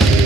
you